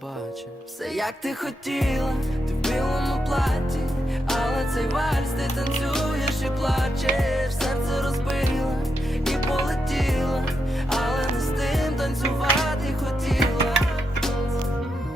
побачив Все як ти хотіла, ти в білому платі, але цей вальс ти танцюєш і плачеш, серце розбила і полетіла, але не з тим танцювати хотіла.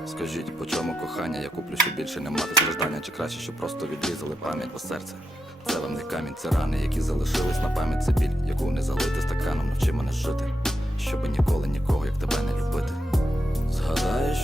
Скажіть, по чому кохання, я куплю, щоб більше не мати страждання, чи краще, щоб просто відрізали пам'ять, бо серце? Це вам не камінь, це рани, які залишились на пам'ять, це біль, яку не залити стаканом, навчи мене жити,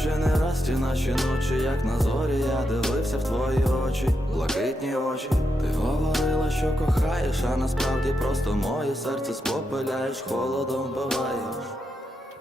ще не раз ті наші ночі, як на зорі, я дивився в твої очі, блакитні очі. Ти говорила, що кохаєш, а насправді просто моє серце спопиляєш, холодом вбиваєш.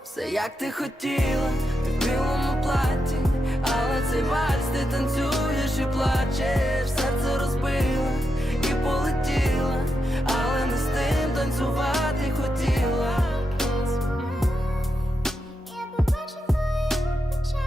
Все як ти хотіла, ти в білому платі, але цей вальс ти танцюєш і плачеш,